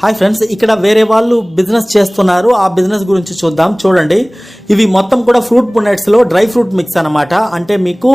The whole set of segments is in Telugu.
హాయ్ ఫ్రెండ్స్ ఇక్కడ వేరే వాళ్ళు బిజినెస్ చేస్తున్నారు. ఆ బిజినెస్ గురించి చూద్దాం. చూడండి. ఇవి మొత్తం కూడా ఫ్రూట్ పునెట్స్లో డ్రై ఫ్రూట్ మిక్స్ అన్నమాట. అంటే మీకు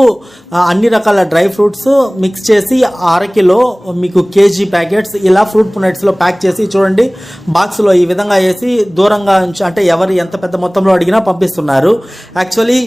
అన్ని రకాల డ్రై ఫ్రూట్స్ మిక్స్ చేసి అరకిలో మీకు కేజీ ప్యాకెట్స్ ఇలా ఫ్రూట్ పునెట్స్లో ప్యాక్ చేసి చూడండి. బాక్స్లో ఈ విధంగా వేసి దూరంగా అంటే ఎవరు ఎంత పెద్ద మొత్తంలో అడిగినా పంపిస్తున్నారు. యాక్చువల్లీ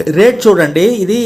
రేట్ చూడండి. ఇది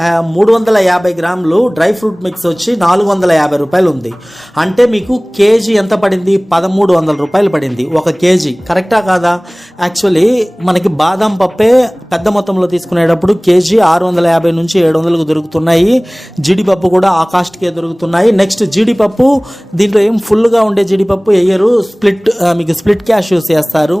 మూడు వందల యాభై గ్రాములు డ్రై ఫ్రూట్ మిక్స్ వచ్చి నాలుగు వందల యాభై రూపాయలు ఉంది. అంటే మీకు కేజీ ఎంత పడింది? పదమూడు వందల రూపాయలు పడింది. ఒక కేజీ. కరెక్టా కాదా? యాక్చువల్లీ మనకి బాదం పప్పే పెద్ద మొత్తంలో తీసుకునేటప్పుడు కేజీ ఆరు వందల యాభై నుంచి ఏడు వందలకు దొరుకుతున్నాయి. జీడిపప్పు కూడా ఆ కాస్ట్కే దొరుకుతున్నాయి. నెక్స్ట్ జీడిపప్పు దీంట్లో ఏం ఫుల్గా ఉండే జీడిపప్పు వేయరు. స్ప్లిట్ మీకు స్ప్లిట్ క్యాష్యూస్ వేస్తారు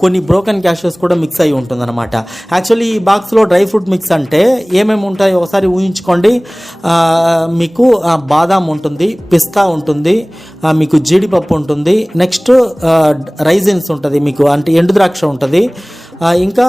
కొన్ని బ్రోకెన్ క్యాష్యూస్ కూడా మిక్స్ అయి ఉంటుందన్నమాట. యాక్చువల్లీ ఈ బాక్స్లో డ్రై ఫ్రూట్ మిక్స్ అంటే ఏమేమి ఉంటాయి ఒకసారి ఊహించుకోండి. మీకు బాదాం ఉంటుంది పిస్తా ఉంటుంది మీకు జీడిపప్పు ఉంటుంది. నెక్స్ట్ రైజిన్స్ ఉంటుంది మీకు అంటే ఎండు ద్రాక్ష ఉంటుంది. ఇంకా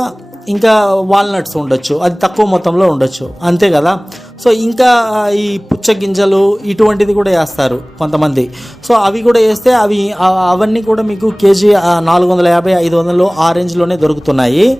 ఇంకా వాల్నట్స్ ఉండొచ్చు అది తక్కువ మొత్తంలో ఉండొచ్చు అంతే కదా? సో ఇంకా ఈ పుచ్చ గింజలు ఇటువంటిది కూడా వేస్తారు కొంతమంది. సో అవి కూడా వేస్తే అవి అవన్నీ కూడా మీకు కేజీ నాలుగు వందల యాభై ఐదు వందలు ఆ రేంజ్లోనే దొరుకుతున్నాయి.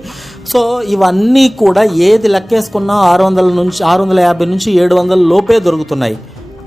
సో ఇవన్నీ కూడా ఏది లెక్కేసుకున్నా ఆరు వందల నుంచి ఆరు వందల యాభై నుంచి ఏడు వందల లోపే దొరుకుతున్నాయి.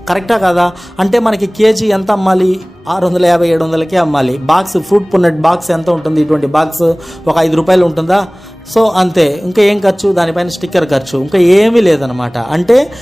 కరెక్టా కదా? అంటే మనకి కేజీ ఎంత అమ్మాలి? ఆరు వందల యాభై ఏడు వందలకే అమ్మాలి. బాక్స్ ఫ్రూట్ పున్నట్ బాక్స్ ఎంత ఉంటుంది? ఇటువంటి బాక్స్ ఒక ఐదు రూపాయలు ఉంటుందా? సో అంతే. ఇంకా ఏం ఖర్చు? దానిపైన స్టిక్కర్ ఖర్చు. ఇంకా ఏమీ లేదనమాట. అంటే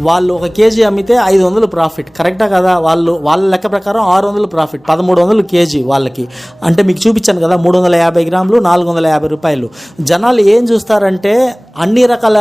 వాళ్ళు ఒక కేజీ అమ్మితే ఐదు వందలు ప్రాఫిట్. కరెక్టా కదా? వాళ్ళు వాళ్ళ లెక్క ప్రకారం ఆరు వందలు ప్రాఫిట్. పదమూడు వందలు కేజీ వాళ్ళకి. అంటే మీకు చూపించాను కదా మూడు వందల యాభై గ్రాములు నాలుగు వందల యాభై రూపాయలు. జనాలు ఏం చూస్తారంటే అన్ని రకాల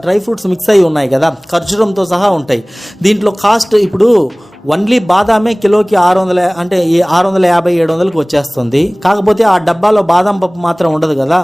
డ్రై ఫ్రూట్స్ మిక్స్ అయి ఉన్నాయి కదా. ఖర్జూరంతో సహా ఉంటాయి. దీంట్లో కాస్ట్ ఇప్పుడు ఓన్లీ బాదామే కిలోకి ఆరు వందల అంటే ఈ ఆరు వందల యాభై ఏడు వందలకు వచ్చేస్తుంది. కాకపోతే ఆ డబ్బాలో బాదం పప్పు మాత్రం ఉండదు కదా.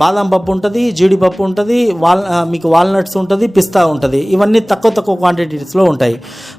బాదం పప్పు ఉంటుంది జీడిపప్పు ఉంటుంది వాల్ మీకు వాల్నట్స్ ఉంటుంది పిస్తా ఉంటుంది. ఇవన్నీ తక్కువ తక్కువ క్వాంటిటీస్లో ఉంటాయి.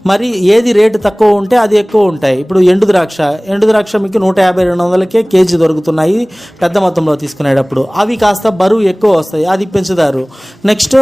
మరి ఏది రేటు తక్కువ ఉంటే అది ఎక్కువ ఉంటాయి. ఇప్పుడు ఎండు ద్రాక్ష ఎండు ద్రాక్ష మీకు నూట యాభై రెండు వందలకే కేజీ దొరుకుతున్నాయి పెద్ద మొత్తంలో తీసుకునేటప్పుడు. అవి కాస్త బరువు ఎక్కువ వస్తాయి అది పెంచుతారు. నెక్స్ట్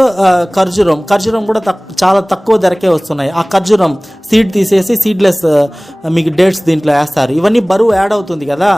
ఖర్జూరం. ఖర్జూరం కూడా తక్ చాలా తక్కువ ధరకే వస్తున్నాయి. ఆ ఖర్జూరం సీడ్ తీసేసి సీడ్లెస్ uh, మీకు డేట్స్ దీంట్లో వేస్తారు. ఇవన్నీ బరువు యాడ్ అవుతుంది కదా.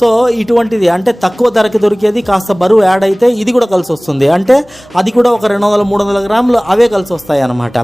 సో ఇటువంటిది అంటే తక్కువ ధరకి దొరికేది కాస్త బరువు యాడ్ అయితే ఇది కూడా కలిసి వస్తుంది. అంటే అది కూడా ఒక రెండు వందల మూడు వందల గ్రాములు అవే కలిసి వస్తాయి అనమాట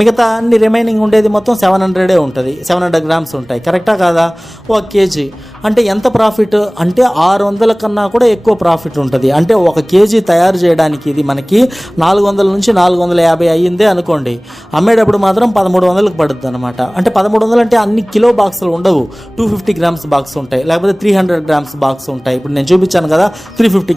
మిగతా అన్ని రిమైనింగ్ ఉండేది మొత్తం సెవెన్ హండ్రెడే ఉంటుంది. సెవెన్ హండ్రెడ్ గ్రామ్స్ ఉంటాయి. కరెక్టా కాదా? ఒక కేజీ అంటే ఎంత ప్రాఫిట్ అంటే ఆరు వందల కన్నా కూడా ఎక్కువ ప్రాఫిట్ ఉంటుంది. అంటే ఒక కేజీ తయారు చేయడానికి ఇది మనకి నాలుగు వందల నుంచి నాలుగు వందల యాభై అయ్యిందే అనుకోండి. అమ్మేటప్పుడు మాత్రం పదమూడు వందలకు పడుతుంది అనమాట అంటే పదమూడు వందలు అంటే అన్ని కిలో బాక్సులు ఉండవు. టూ ఫిఫ్టీ గ్రామ్స్ బాక్స్ ఉంటాయి. లేకపోతే త్రీ హండ్రెడ్ గ్రామ్స్ బాక్స్ ఉంటాయి. ఇప్పుడు నేను చూపించాను కదా త్రీ ఫిఫ్టీ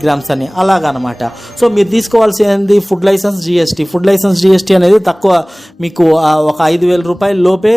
గ్రామ్స్ అని. అలాగనమాట. సో మీరు తీసుకోవాల్సింది food licence GST food licence GST అనేది తక్కువ మీకు ఒక ఐదు వేల రూపాయల లోపే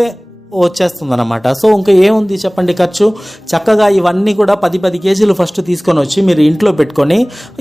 వచ్చేస్తుంది అనమాట సో ఇంకా ఏముంది చెప్పండి ఖర్చు? చక్కగా ఇవన్నీ కూడా పది పది కేజీలు ఫస్ట్ తీసుకొని వచ్చి మీరు ఇంట్లో పెట్టుకొని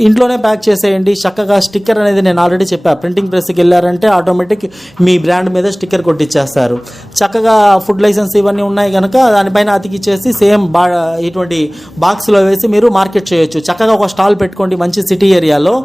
ఇంట్లోనే ప్యాక్ చేసేయండి. చక్కగా స్టిక్కర్ అనేది నేను ఆల్రెడీ చెప్పా ప్రింటింగ్ ప్రెస్కి వెళ్ళారంటే ఆటోమేటిక్ మీ బ్రాండ్ మీద స్టిక్కర్ కొట్టిచ్చేస్తారు. చక్కగా ఫుడ్ లైసెన్స్ ఇవన్నీ ఉన్నాయి కనుక దానిపైన అతికిచ్చేసి సేమ్ బా ఇటువంటి బాక్స్లో వేసి మీరు మార్కెట్ చేయొచ్చు. చక్కగా ఒక స్టాల్ పెట్టుకోండి మంచి సిటీ ఏరియాలో.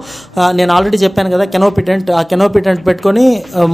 నేను ఆల్రెడీ చెప్పాను కదా కెనోపిటెంట్ ఆ కెనోపిటెంట్ పెట్టుకొని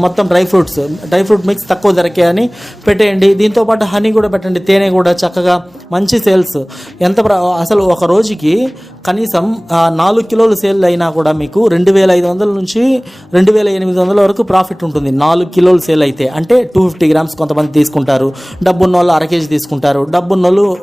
మొత్తం dry fruits dry fruit mix తక్కువ ధరకే అని పెట్టేయండి. దీంతో పాటు హనీ కూడా పెట్టండి తేనె కూడా చక్కగా మంచి సేల్స్. ఎంత అసలు ఒక రోజుకి కనీసం నాలుగు కిలోలు సేల్ అయినా కూడా మీకు రెండు వేల ఐదు వందల నుంచి రెండు వేల ఎనిమిది వందల వరకు ప్రాఫిట్ ఉంటుంది. నాలుగు కిలోలు సేల్ అయితే. అంటే టూ ఫిఫ్టీ గ్రామ్స్ కొంతమంది తీసుకుంటారు. డబ్బున్న వాళ్ళు అర కేజీ తీసుకుంటారు. డబ్బున్న వాళ్ళు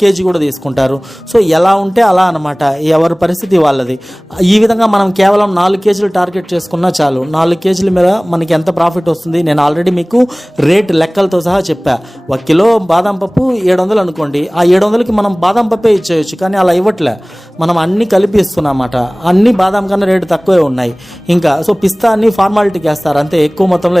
కేజీ కూడా తీసుకుంటారు. సో ఎలా ఉంటే అలా అనమాట ఎవరి పరిస్థితి వాళ్ళది. ఈ విధంగా మనం కేవలం నాలుగు కేజీలు టార్గెట్ చేసుకున్నా చాలు. నాలుగు కేజీల మీద మనకి ఎంత ప్రాఫిట్ వస్తుంది? నేను ఆల్రెడీ మీకు రేట్ లెక్కలతో సహా చెప్పా ఒక కిలో బాదం పప్పు ఏడు వందలు అనుకోండి. ఆ ఏడు వందలకి మనం బాదం పప్పే ఇచ్చేయచ్చు కానీ అలా ఇవ్వట్లే. మనం అన్ని కలిపి ఇస్తున్నామాట. అన్ని బాదం కన్నా రేటు తక్కువే ఉన్నాయి. ఇంకా సో పిస్తా అన్ని ఫార్మాలిటీకి వేస్తారు. అంతే ఎక్కువ మొత్తంలో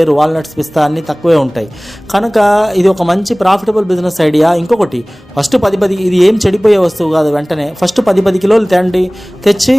ఏరు వాల్నట్స్ పిస్తా అన్ని తక్కువే ఉంటాయి. కనుక ఇది ఒక మంచి ప్రాఫిటబుల్ బిజినెస్ ఐడియా ఇంకొకటి ఫస్ట్ పది పది ఇది ఏం చెడిపోయే వస్తువు కాదు వెంటనే. ఫస్ట్ పది పది కిలోలు తేండి. తెచ్చి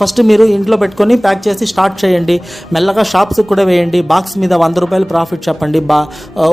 ఫస్ట్ మీరు ఇంట్లో పెట్టుకొని ప్యాక్ చేసి స్టార్ట్ చేయండి. మెల్లగా షాప్స్ కూడా వేయండి. బాక్స్ మీద వంద రూపాయలు ప్రాఫిట్ చెప్పండి. బా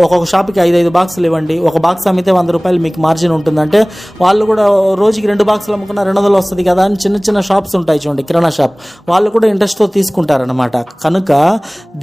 ఒక్కొక్క షాప్కి ఐదు ఐదు బాక్సులు ఇవ్వండి. ఒక బాక్స్ అమ్మితే వంద రూపాయలు మీకు మార్జిన్ ఉంటుందంటే వాళ్ళు కూడా రోజుకి రెండు బాక్సులు అమ్ముకున్న రెండు వందలు వస్తుంది కదా అని చిన్న చిన్న షాప్స్ ఉంటాయి చూడండి కిరాణా షాప్ వాళ్ళు కూడా ఇంట్రెస్ట్తో తీసుకుంటారనమాట కనుక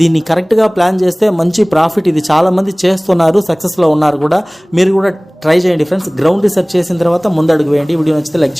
దీన్ని కరెక్ట్గా ప్లాన్ చేస్తే మంచి ప్రాఫిట్ ఇది. చాలామంది చేస్తున్నారు సక్సెస్లో ఉన్నారు కూడా. మీరు కూడా ట్రై చేయండి ఫ్రెండ్స్ గ్రౌండ్ రీసెర్చ్ చేసిన తర్వాత ముందడుగు వేయండి. వీడియో నచ్చితే లైక్